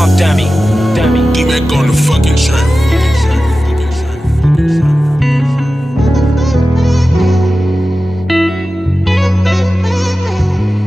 Trump dummy, dummy. D-Mac on the fucking track.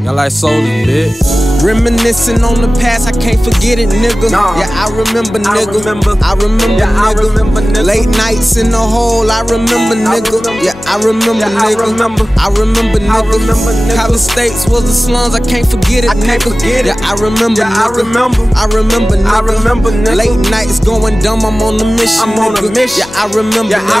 Y'all like soldiers, bitch. Reminiscing on the past, I can't forget it, nigga. Nah. Yeah, I remember, I nigga. remember. I remember, Yeah, I nigga. remember, nigga. Late nights in the hole, I remember, nigga. remember. Yeah, I remember, Yeah, I nigga. remember. I remember, nigga. I remember, nigga. College States was the slums, I can't forget it, I can't nigga. forget it. Yeah, I remember, Yeah, I nigga. remember. I remember, nigga. I remember, nigga. Late nights going dumb, I'm on the mission. I'm on a nigga. mission. Yeah, I remember, Yeah, I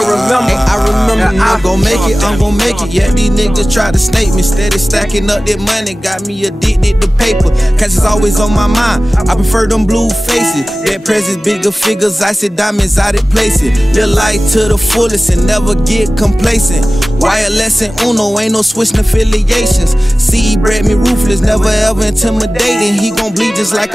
nigga. remember. Hey, I remember, Yeah, nigga. I'm gon' make it, I'm gon' make it. Yeah, these niggas try to snake me. Steady stacking up that money, got me addicted to paper. Cause it's always on my mind. I prefer them blue faces. That presence, bigger figures, I icy diamonds out at places. Live life to the fullest and never get complacent. YLS and Uno, ain't no switching affiliations. CE bred me ruthless, never ever intimidating. He gon' bleed just like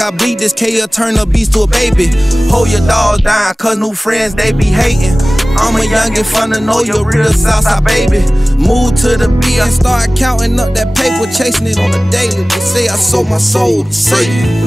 I bleed this. K'll turn a beast to a baby. Hold your dog down, cause new friends they be hating. I'm a youngin' fun to know your real Southside baby. Move to the beat and start counting up that paper, chasing it on a daily. They say I sold my soul to Satan.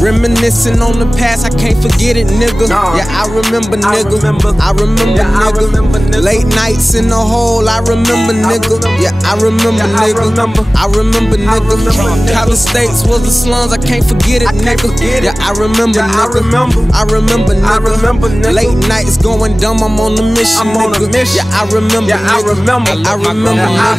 Reminiscing on the past, I can't forget it, nigga. Nah. Yeah, I remember, I nigga. remember. I remember, Yeah, I nigga. remember, nigga. Late nights in the hole, I remember, nigga. remember. Yeah, I remember, Yeah, nigga. I remember, nigga. remember, nigga. College States was the slums, I can't forget it, can't nigga. forget it. Yeah, I remember, Yeah, I nigga. remember. I remember, nigga. I remember, nigga. Late nights going dumb, I'm on the mission, I'm on a nigga. mission. Yeah, I remember, Yeah, I nigga. remember. Hey, I I look my remember, grandma nigga.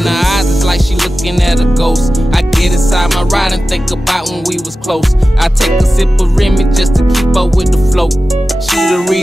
in in her eyes, it's like she looking at a ghost. I get inside my ride and think about when we was close. I take a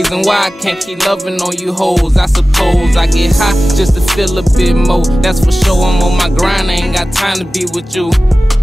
reason why I can't keep loving on you hoes. I suppose I get high just to feel a bit more. That's for sure. I'm on my grind, I ain't got time to be with you.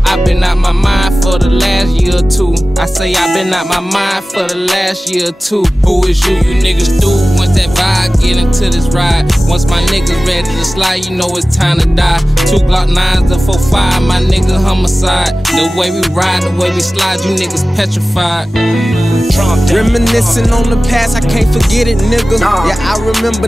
I've been out my mind for the last year or two. I say I've been out my mind for the last year or two. Who is you? You niggas do once that vibe get into this ride. Once my niggas ready to slide, you know it's time to die. Two Glock nines and four five, my nigga homicide. The way we ride, the way we slide, you niggas petrified. Reminiscing on the past, I can't forget it, nigga. Yeah, I remember,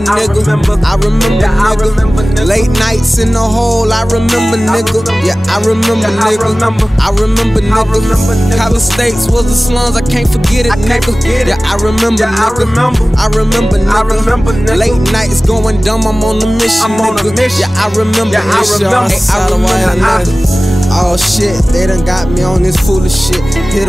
nigga. I remember, nigga. Late nights in the hole, I remember, nigga. Yeah, I remember, nigga. I remember, nigga. College States was the slums, I can't forget it, nigga. Yeah, I remember, nigga. I remember, nigga. I remember, nigga. Late nights going dumb, I'm on the mission, I'm on a nigga. Yeah, I remember, nigga. remember. Hey, I remember, nigga. Oh shit, they done got me on this foolish shit. Hit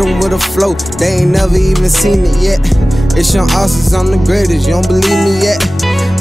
'em with a flow, they ain't never even seen it yet. It's Young Arsonists, I'm the greatest, you don't believe me yet?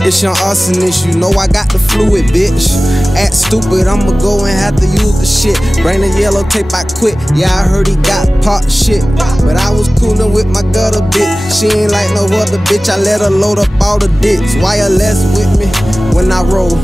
It's Young Austin issue, know I got the fluid, bitch. Act stupid, I'ma go and have to use the shit. Bring the yellow tape, I quit. Yeah, I heard he got pot shit. But I was coolin' with my gutter bitch. She ain't like no other bitch, I let her load up all the dicks. YLS with me when I roll.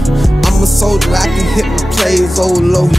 I'm a soldier, I can hit my plays oh low.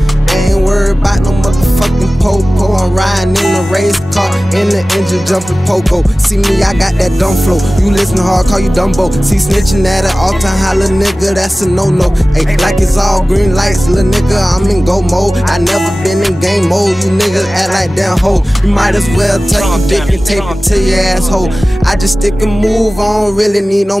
Ain't worried about no motherfucking popo. Riding in a race car, in the engine jumping poco. See me, I got that dumb flow. You listen hard, call you Dumbo. See snitching at an all time little nigga, that's a no no. Hey, like it's all green lights, little nigga, I'm in go mode. I never been in game mode. You niggas act like damn hoe. You might as well tuck your dick and tape it to your asshole. I just stick and move on, really need no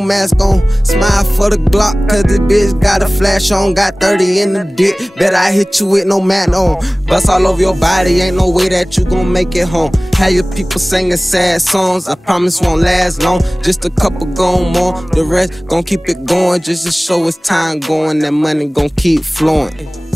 mask on. Smile for the Glock, cause this bitch got a flash on. Got 30 in the dick, bet I hit you with no mat on. Bust all over your body, ain't no way that you gon' make it home. Have your people singing sad songs, I promise won't last long. Just a couple going more, the rest gon' keep it going. Just to show it's time going, that money gon' keep flowing.